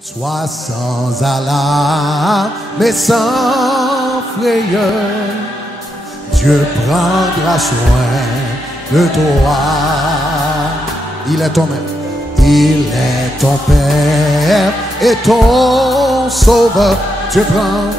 Sois sans alarme, mais sans frayeur. Dieu prendra soin de toi. Il est ton Père. Il est ton Père et ton Sauveur. Dieu prend,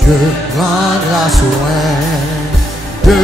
Dieu prendra soin de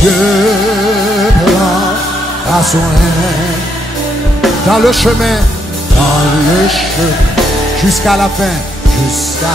Dieu prendra soin dans le chemin, dans le chemin, jusqu'à la fin, jusqu'à.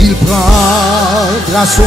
Il prendra soin.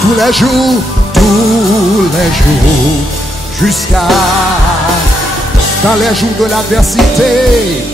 Tous les jours, tous les jours, jusqu'à. Dans les jours de l'adversité,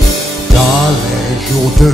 dans les jours de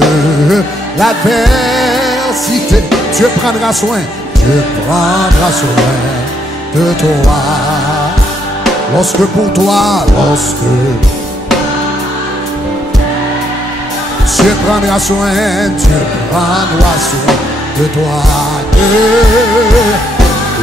l'adversité, Dieu prendra soin, Dieu prendra soin de toi. Lorsque pour toi, lorsque Dieu prendra soin, Dieu prendra soin de toi.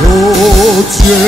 Oh Dieu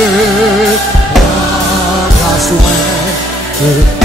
prendra soin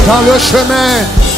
dans le chemin,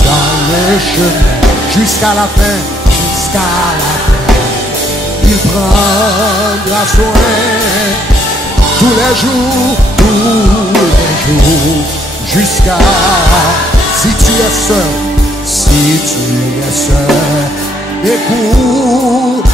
dans le chemin, jusqu'à la fin, jusqu'à la fin. Il prendra soin tous les jours, tous les jours, jusqu'à si tu es seul, si tu es seul, écoute,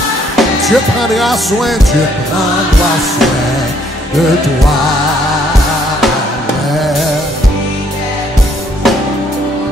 Dieu prendra soin, Dieu prendra soin de toi.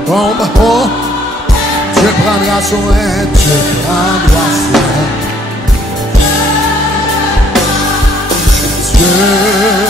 Tombe, oh, Dieu prendra soin, Dieu prendra soin. Dieu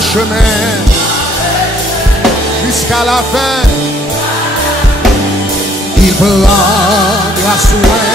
chemin jusqu'à la fin. Il prendra soin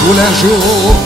tous les jours,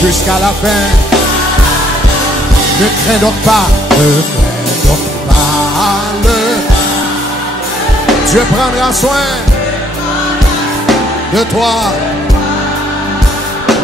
jusqu'à la fin. Ne crains donc pas, ne crains donc pas. le- Dieu prendra soin de toi,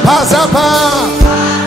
pas à pas.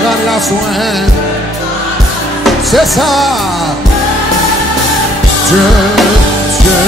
Prendra soin, c'est ça. Dieu, Dieu,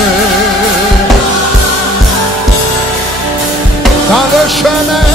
dans le chemin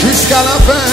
jusqu'à la fin,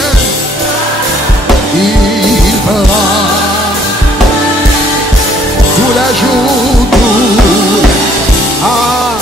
il prend tous les jours, les- Ah,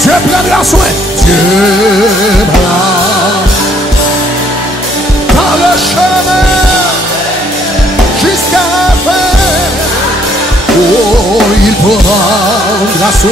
Dieu prendra soin, Dieu jusqu'à la fin. Oh, il prendra soin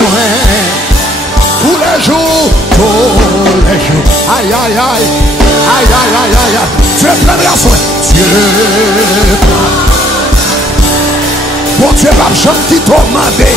tous les jours, tous les jours. Aïe, aïe, aïe, aïe, aïe, aïe, aïe, aïe. Dieu prendra soin. Dieu prend. Bon Dieu va me chanter ton mandé.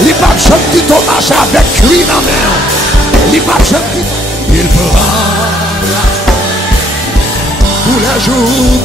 Il va me chanter ton marché avec lui dans la main. Il va me chanter. Il prendra jours,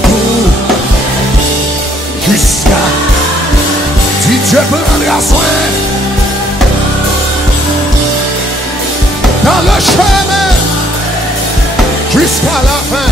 jusqu'à si Dieu prendra soin dans le chemin jusqu'à la fin.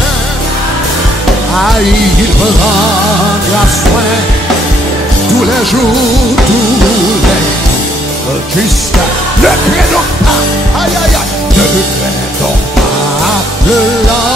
Aïe, il prendra soin tous les jours, tous les jusqu'à ne crains donc pas. Aïe, aïe, aïe, donc pas le.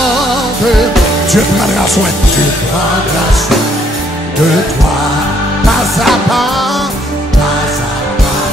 Dieu prendra soin, Dieu prendra soin de toi, pas à pas, pas à pas.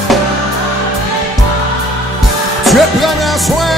Dieu prendra soin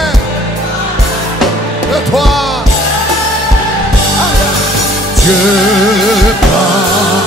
de toi. Dieu prend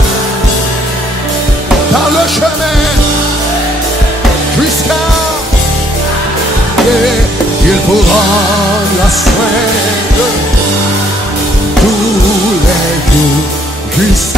dans le chemin jusqu'à. Et il prendra soin de